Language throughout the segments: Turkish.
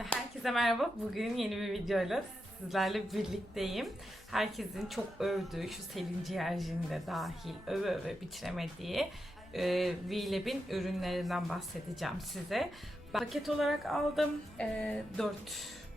Herkese merhaba. Bugün yeni bir videoyla sizlerle birlikteyim. Herkesin çok övdüğü, şu Selin Ciğerci'nin de dahil öve öve bitiremediği e, V-Lab'in ürünlerinden bahsedeceğim size. Paket olarak aldım. E, 4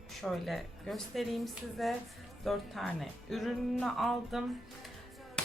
şöyle göstereyim size. 4 tane ürününü aldım.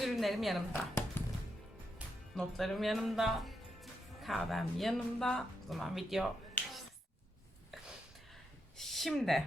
Ürünlerim yanımda. Notlarım yanımda. Kahvem yanımda. O zaman video Şimdi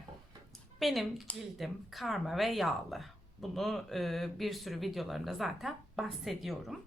benim cildim karma ve yağlı. Bunu e, bir sürü videolarımda zaten bahsediyorum.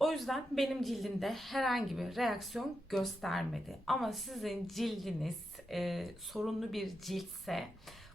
O yüzden benim cildimde herhangi bir reaksiyon göstermedi. Ama sizin cildiniz e, sorunlu bir ciltse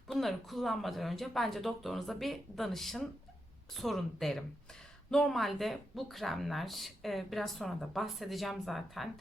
bunları kullanmadan önce bence doktorunuza bir danışın sorun derim. Normalde bu kremler e, biraz sonra da bahsedeceğim zaten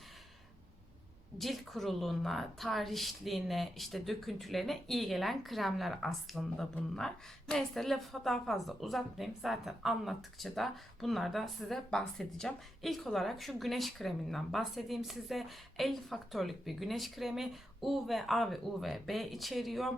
cilt kuruluğuna, tarihliğine, işte döküntülerine iyi gelen kremler aslında bunlar. Neyse lafı daha fazla uzatmayayım. Zaten anlattıkça da bunlardan size bahsedeceğim. İlk olarak şu güneş kreminden bahsedeyim size. 50 faktörlük bir güneş kremi. UVA ve UVB içeriyor.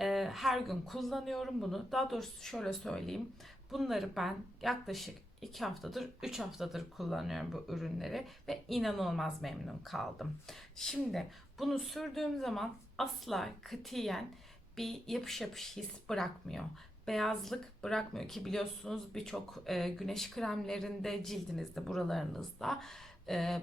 Ee, her gün kullanıyorum bunu. Daha doğrusu şöyle söyleyeyim. Bunları ben yaklaşık 2 haftadır, 3 haftadır kullanıyorum bu ürünleri ve inanılmaz memnun kaldım. Şimdi bunu sürdüğüm zaman asla katiyen bir yapış yapış his bırakmıyor. Beyazlık bırakmıyor ki biliyorsunuz birçok e, güneş kremlerinde cildinizde buralarınızda e,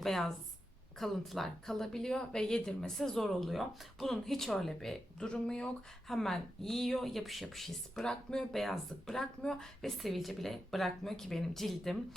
beyaz kalıntılar kalabiliyor ve yedirmesi zor oluyor. Bunun hiç öyle bir durumu yok. Hemen yiyor, yapış yapış his bırakmıyor, beyazlık bırakmıyor ve sivilce bile bırakmıyor ki benim cildim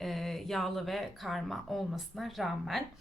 e, yağlı ve karma olmasına rağmen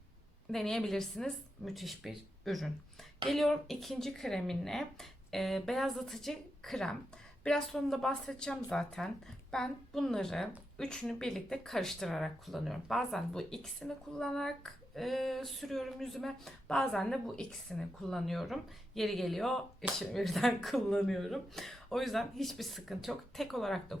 deneyebilirsiniz. Müthiş bir ürün. Geliyorum ikinci kremine. E, beyazlatıcı krem. Biraz sonunda bahsedeceğim zaten. Ben bunları üçünü birlikte karıştırarak kullanıyorum. Bazen bu ikisini kullanarak e, sürüyorum yüzüme. Bazen de bu ikisini kullanıyorum. Yeri geliyor işi birden kullanıyorum. O yüzden hiçbir sıkıntı yok. Tek olarak da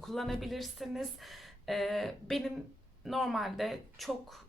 kullanabilirsiniz. E, benim normalde çok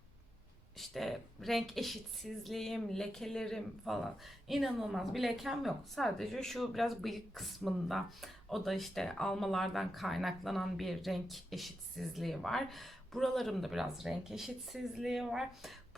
işte renk eşitsizliğim, lekelerim falan inanılmaz bir lekem yok. Sadece şu biraz bıyık kısmında o da işte almalardan kaynaklanan bir renk eşitsizliği var. Buralarımda biraz renk eşitsizliği var.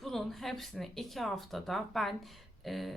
Bunun hepsini iki haftada ben e,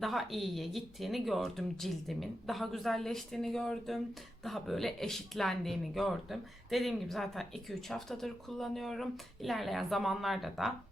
daha iyiye gittiğini gördüm cildimin. Daha güzelleştiğini gördüm. Daha böyle eşitlendiğini gördüm. Dediğim gibi zaten 2-3 haftadır kullanıyorum. İlerleyen zamanlarda da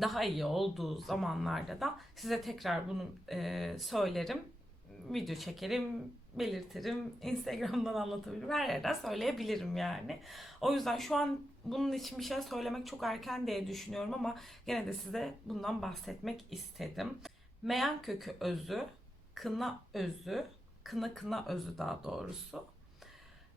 daha iyi olduğu zamanlarda da size tekrar bunu e, söylerim. Video çekerim, belirtirim. Instagram'dan anlatabilirim. Her yerden söyleyebilirim yani. O yüzden şu an bunun için bir şey söylemek çok erken diye düşünüyorum ama gene de size bundan bahsetmek istedim. Meyan kökü özü, kına özü, kına kına özü daha doğrusu.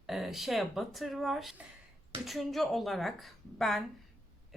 Ee, shea butter var. Üçüncü olarak ben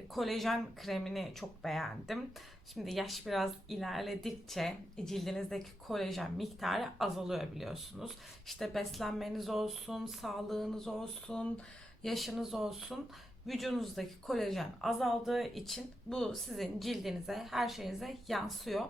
kolajen kremini çok beğendim. Şimdi yaş biraz ilerledikçe cildinizdeki kolajen miktarı azalıyor biliyorsunuz. İşte beslenmeniz olsun, sağlığınız olsun, yaşınız olsun vücudunuzdaki kolajen azaldığı için bu sizin cildinize, her şeyinize yansıyor.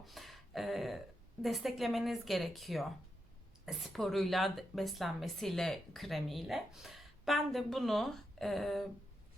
Ee, desteklemeniz gerekiyor. Sporuyla, beslenmesiyle, kremiyle. Ben de bunu e,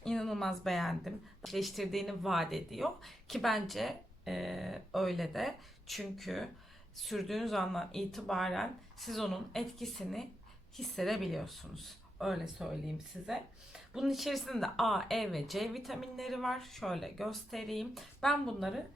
inanılmaz beğendim. Değiştirdiğini vaat ediyor ki bence e, öyle de çünkü sürdüğünüz andan itibaren siz onun etkisini hissedebiliyorsunuz. Öyle söyleyeyim size. Bunun içerisinde A, E ve C vitaminleri var. Şöyle göstereyim. Ben bunları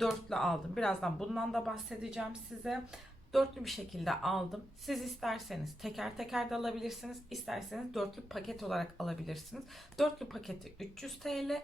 dörtlü aldım. Birazdan bundan da bahsedeceğim size dörtlü bir şekilde aldım. Siz isterseniz teker teker de alabilirsiniz. İsterseniz dörtlü paket olarak alabilirsiniz. Dörtlü paketi 300 TL.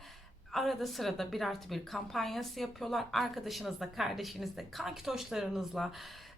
Arada sırada bir artı bir kampanyası yapıyorlar. Arkadaşınızla, kardeşinizle, kankitoşlarınızla,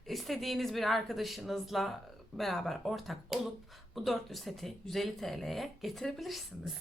istediğiniz bir arkadaşınızla beraber ortak olup bu dörtlü seti 150 TL'ye getirebilirsiniz.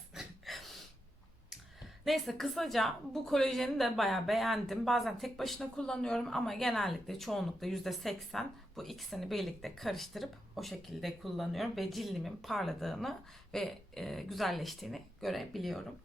Neyse kısaca bu kolajeni de bayağı beğendim. Bazen tek başına kullanıyorum ama genellikle çoğunlukla %80 bu ikisini birlikte karıştırıp o şekilde kullanıyorum ve cildimin parladığını ve e, güzelleştiğini görebiliyorum.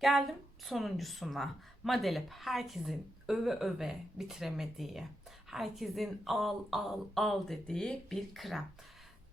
Geldim sonuncusuna. Madelep herkesin öve öve bitiremediği, herkesin al al al dediği bir krem.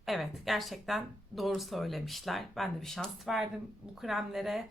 Evet gerçekten doğru söylemişler. Ben de bir şans verdim bu kremlere.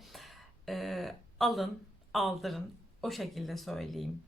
Ee, alın, aldırın. O şekilde söyleyeyim.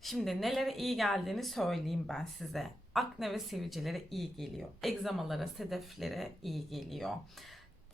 Şimdi nelere iyi geldiğini söyleyeyim ben size. Akne ve sivilcelere iyi geliyor. Egzamalara, sedeflere iyi geliyor.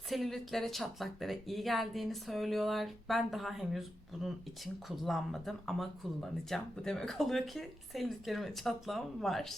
Selülitlere, çatlaklara iyi geldiğini söylüyorlar. Ben daha henüz bunun için kullanmadım ama kullanacağım. Bu demek oluyor ki selülitlerim ve çatlağım var.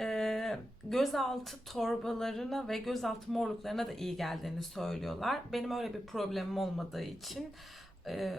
Ee, gözaltı torbalarına ve gözaltı morluklarına da iyi geldiğini söylüyorlar. Benim öyle bir problemim olmadığı için e,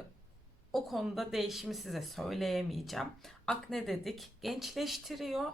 o konuda değişimi size söyleyemeyeceğim. Akne dedik, gençleştiriyor.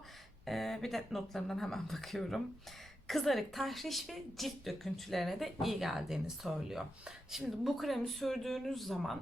Bir de notlarımdan hemen bakıyorum. Kızarık, tahriş ve cilt döküntülerine de iyi geldiğini söylüyor. Şimdi bu kremi sürdüğünüz zaman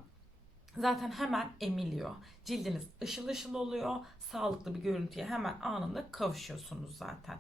zaten hemen emiliyor. Cildiniz ışıl ışıl oluyor. Sağlıklı bir görüntüye hemen anında kavuşuyorsunuz zaten.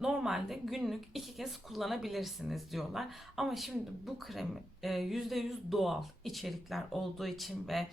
Normalde günlük iki kez kullanabilirsiniz diyorlar. Ama şimdi bu kremi e, %100 doğal içerikler olduğu için ve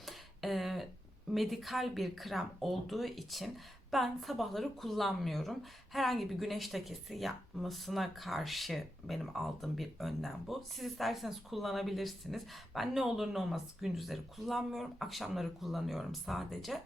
e, medikal bir krem olduğu için ben sabahları kullanmıyorum. Herhangi bir güneş lekesi yapmasına karşı benim aldığım bir önlem bu. Siz isterseniz kullanabilirsiniz. Ben ne olur ne olmaz gündüzleri kullanmıyorum. Akşamları kullanıyorum sadece.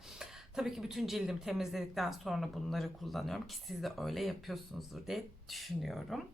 Tabii ki bütün cildimi temizledikten sonra bunları kullanıyorum ki siz de öyle yapıyorsunuzdur diye düşünüyorum.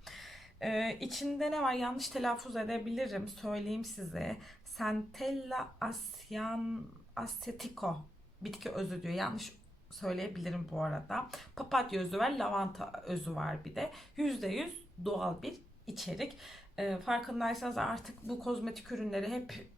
Ee, içinde ne var yanlış telaffuz edebilirim söyleyeyim size. Centella asian asetico bitki özü diyor. Yanlış söyleyebilirim bu arada. Papatya özü var, lavanta özü var bir de. %100 doğal bir içerik. Ee, farkındaysanız artık bu kozmetik ürünleri hep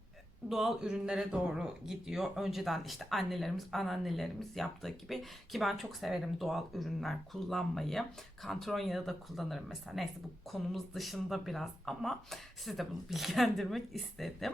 doğal ürünlere doğru gidiyor. Önceden işte annelerimiz, anneannelerimiz yaptığı gibi ki ben çok severim doğal ürünler kullanmayı. Kantron yağı da kullanırım mesela. Neyse bu konumuz dışında biraz ama siz de bunu bilgilendirmek istedim.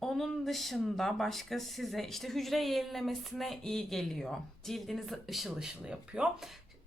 Onun dışında başka size işte hücre yenilemesine iyi geliyor. Cildinizi ışıl ışıl yapıyor.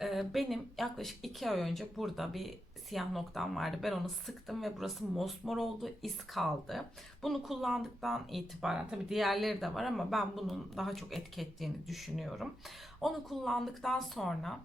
Ee, Benim yaklaşık iki ay önce burada bir siyah noktam vardı. Ben onu sıktım ve burası mosmor oldu, iz kaldı. Bunu kullandıktan itibaren tabii diğerleri de var ama ben bunun daha çok etki ettiğini düşünüyorum. Onu kullandıktan sonra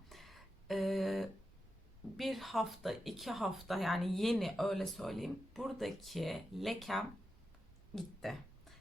e, bir hafta, iki hafta yani yeni öyle söyleyeyim. Buradaki lekem gitti.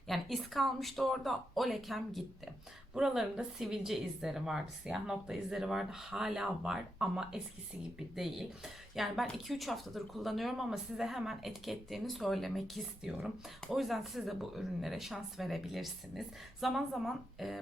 Yani iz kalmıştı orada o lekem gitti. Buralarında sivilce izleri vardı, siyah nokta izleri vardı. Hala var ama eskisi gibi değil. Yani ben 2-3 haftadır kullanıyorum ama size hemen etki ettiğini söylemek istiyorum. O yüzden siz de bu ürünlere şans verebilirsiniz. Zaman zaman e,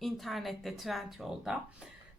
internette, Trendyol'da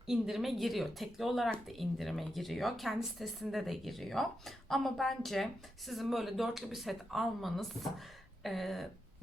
indirime giriyor. Tekli olarak da indirime giriyor. Kendi sitesinde de giriyor. Ama bence sizin böyle dörtlü bir set almanız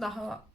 daha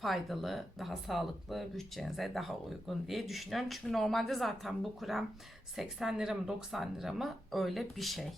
faydalı, daha sağlıklı, bütçenize daha uygun diye düşünüyorum. Çünkü normalde zaten bu krem 80 lira mı 90 lira mı öyle bir şey.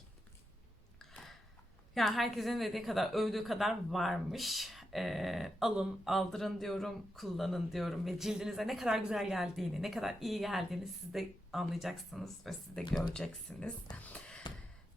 Yani herkesin dediği kadar, övdüğü kadar varmış. Ee, alın, aldırın diyorum, kullanın diyorum ve cildinize ne kadar güzel geldiğini, ne kadar iyi geldiğini siz de anlayacaksınız ve siz de göreceksiniz.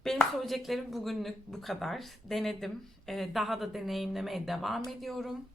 Benim söyleyeceklerim bugünlük bu kadar. Denedim. Ee, daha da deneyimlemeye devam ediyorum.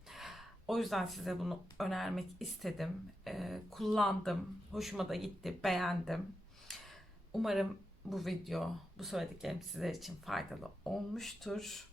O yüzden size bunu önermek istedim. Ee, kullandım. Hoşuma da gitti. Beğendim. Umarım bu video, bu söylediklerim sizler için faydalı olmuştur.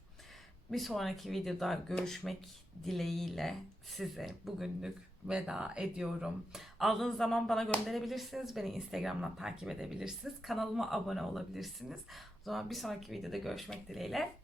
Bir sonraki videoda görüşmek dileğiyle size bugünlük veda ediyorum. Aldığınız zaman bana gönderebilirsiniz. Beni Instagram'dan takip edebilirsiniz. Kanalıma abone olabilirsiniz. O zaman bir sonraki videoda görüşmek dileğiyle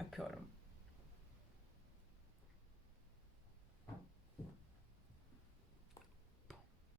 öpüyorum.